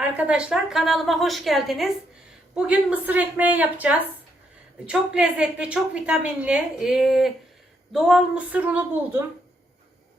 Arkadaşlar kanalıma hoş geldiniz. Bugün mısır ekmeği yapacağız. Çok lezzetli, çok vitaminli. e, doğal mısır unu buldum.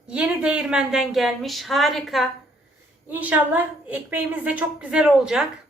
Yeni değirmenden gelmiş. Harika. İnşallah ekmeğimiz de çok güzel olacak.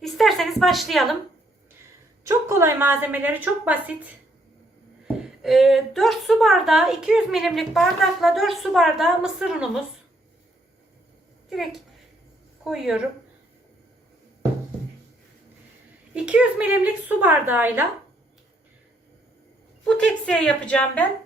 İsterseniz başlayalım. Çok kolay malzemeleri, çok basit. E, 4 su bardağı, 200 milimlik bardakla 4 su bardağı mısır unumuz. Direkt koyuyorum. 200 milimlik su bardağıyla bu tepsiye yapacağım ben.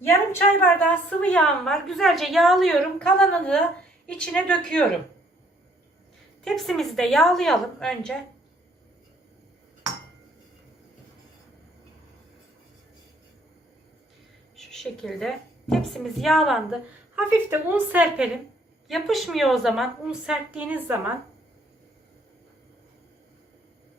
Yarım çay bardağı sıvı yağım var. Güzelce yağlıyorum. Kalanını da içine döküyorum. Tepsimizi de yağlayalım önce. Şu şekilde tepsimiz yağlandı. Hafif de un serpelim. Yapışmıyor o zaman. Un serptiğiniz zaman.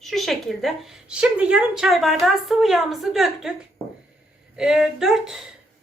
Şu şekilde. Şimdi yarım çay bardağı sıvı yağımızı döktük. Ee, 4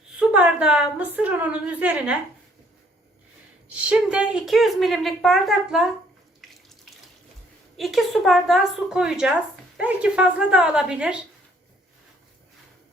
su bardağı mısır ununun üzerine şimdi 200 milimlik bardakla 2 su bardağı su koyacağız. Belki fazla da alabilir.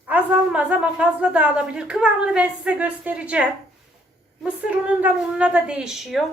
Azalmaz ama fazla da alabilir. Kıvamını ben size göstereceğim. Mısır unundan ununa da değişiyor.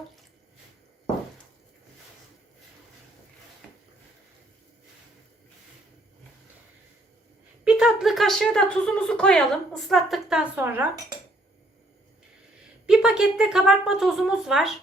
Bir tatlı kaşığı da tuzumuzu koyalım ıslattıktan sonra. Bir pakette kabartma tozumuz var.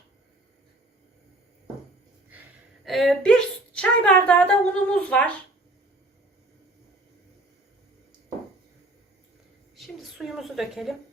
Ee, bir çay bardağı da unumuz var. Şimdi suyumuzu dökelim.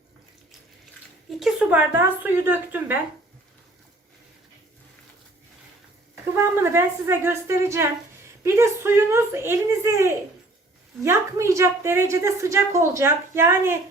2 su bardağı suyu döktüm ben. Kıvamını ben size göstereceğim. Bir de suyunuz elinizi yakmayacak derecede sıcak olacak. Yani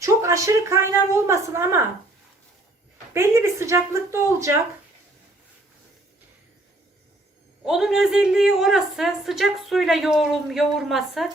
çok aşırı kaynar olmasın ama belli bir sıcaklıkta olacak. Onun özelliği orası. Sıcak suyla yoğurum, yoğurması.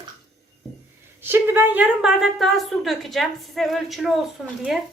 Şimdi ben yarım bardak daha su dökeceğim. Size ölçülü olsun diye.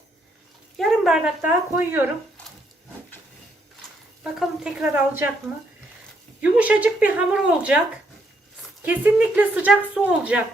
Yarım bardak daha koyuyorum. Bakalım tekrar alacak mı? Yumuşacık bir hamur olacak. Kesinlikle sıcak su olacak.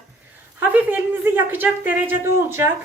Hafif elinizi yakacak derecede olacak.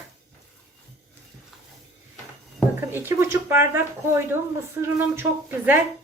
Bakın iki buçuk bardak koydum. Mısır unum çok güzel.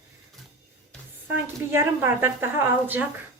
Sanki bir yarım bardak daha alacak.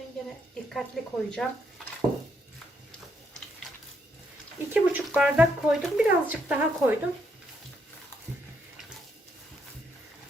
Ben gene dikkatli koyacağım. İki buçuk bardak koydum. Birazcık daha koydum.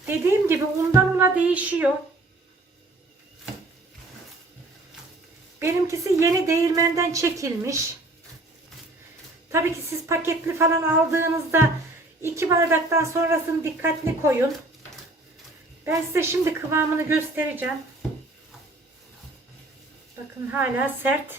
Dediğim gibi undan una değişiyor. Benimkisi yeni değirmenden çekilmiş. Tabii ki siz paketli falan aldığınızda iki bardaktan sonrasını dikkatli koyun. Ben size şimdi kıvamını göstereceğim. Bakın hala sert.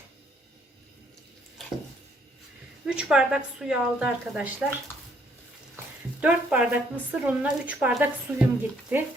3 bardak suyu aldı arkadaşlar. 4 bardak mısır ununa 3 bardak suyum gitti.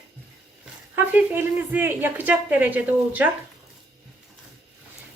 Hafif elinizi yakacak derecede olacak.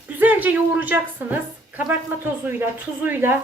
Güzelce yoğuracaksınız. Kabartma tozuyla, tuzuyla.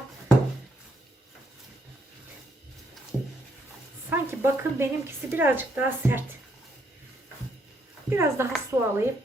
Sanki bakın benimkisi birazcık daha sert. Biraz daha su alayım.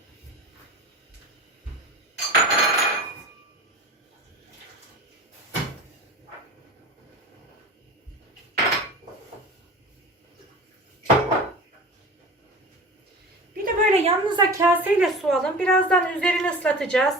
Bir de böyle yanınıza kaseyle su alın. Birazdan üzerini ıslatacağız.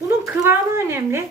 Bunun kıvamı önemli.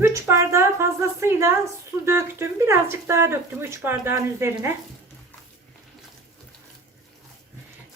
3 bardağı fazlasıyla su döktüm. Birazcık daha döktüm 3 bardağın üzerine.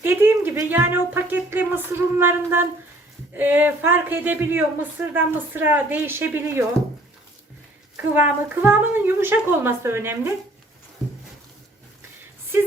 Dediğim gibi yani o paketli mısır unlarından e, fark edebiliyor. Mısırdan mısıra değişebiliyor. Kıvamı. Kıvamının yumuşak olması önemli.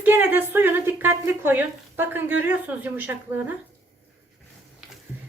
Gene de suyunu dikkatli koyun. Bakın görüyorsunuz yumuşaklığını.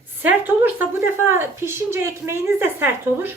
Sert olursa bu defa pişince ekmeğiniz de sert olur.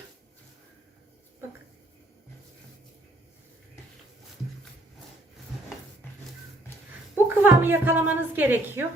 Bu kıvamı yakalamanız gerekiyor.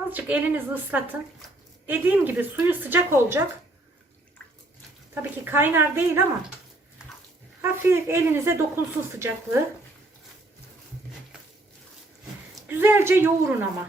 Azıcık elinizi ıslatın. Dediğim gibi suyu sıcak olacak. Tabii ki kaynar değil ama hafif elinize dokunsun sıcaklığı. Güzelce yoğurun ama.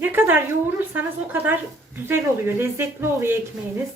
Ne kadar yoğurursanız o kadar güzel oluyor. Lezzetli oluyor ekmeğiniz.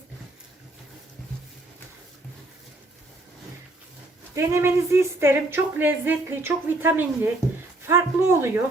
Denemenizi isterim. Çok lezzetli, çok vitaminli. Farklı oluyor.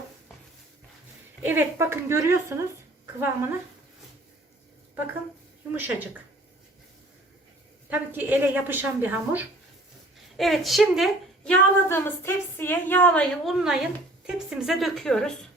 Evet bakın görüyorsunuz kıvamını. Bakın yumuşacık. Tabii ki ele yapışan bir hamur. Evet şimdi yağladığımız tepsiye yağlayın, unlayın. Tepsimize döküyoruz.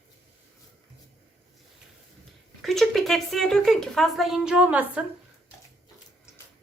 Küçük bir tepsiye dökün ki fazla ince olmasın.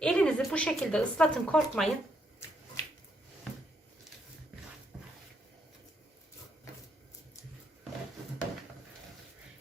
Elinizi bu şekilde ıslatın korkmayın.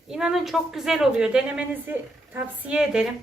İnanın çok güzel oluyor. Denemenizi tavsiye ederim.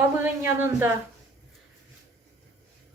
Balığın yanında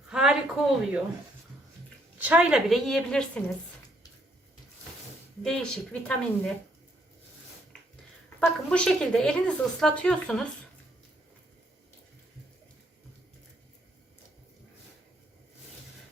harika oluyor. Çayla bile yiyebilirsiniz. Değişik, vitaminli. Bakın bu şekilde elinizi ıslatıyorsunuz.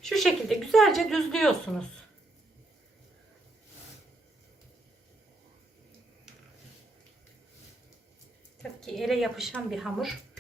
Şu şekilde güzelce düzlüyorsunuz. Tabii ki ele yapışan bir hamur.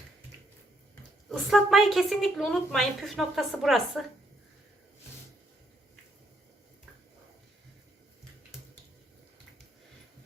Islatmayı kesinlikle unutmayın. Püf noktası burası.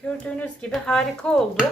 Gördüğünüz gibi harika oldu.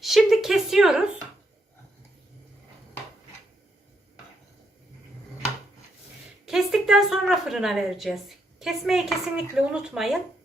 Şimdi kesiyoruz. Kestikten sonra fırına vereceğiz. Kesmeyi kesinlikle unutmayın.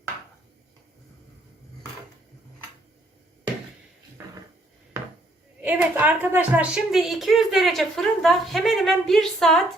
Evet arkadaşlar şimdi 200 derece fırında hemen hemen 1 saat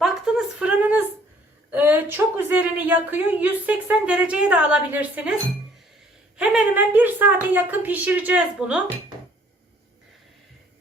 baktınız fırınınız e, çok üzerini yakıyor 180 dereceye de alabilirsiniz. Hemen hemen 1 saate yakın pişireceğiz bunu.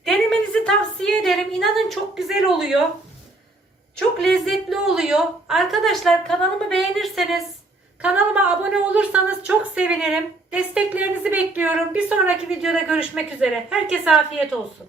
Denemenizi tavsiye ederim. İnanın çok güzel oluyor. Çok lezzetli oluyor. Arkadaşlar kanalımı beğenirseniz Kanalıma abone olursanız çok sevinirim. Desteklerinizi bekliyorum. Bir sonraki videoda görüşmek üzere. Herkese afiyet olsun.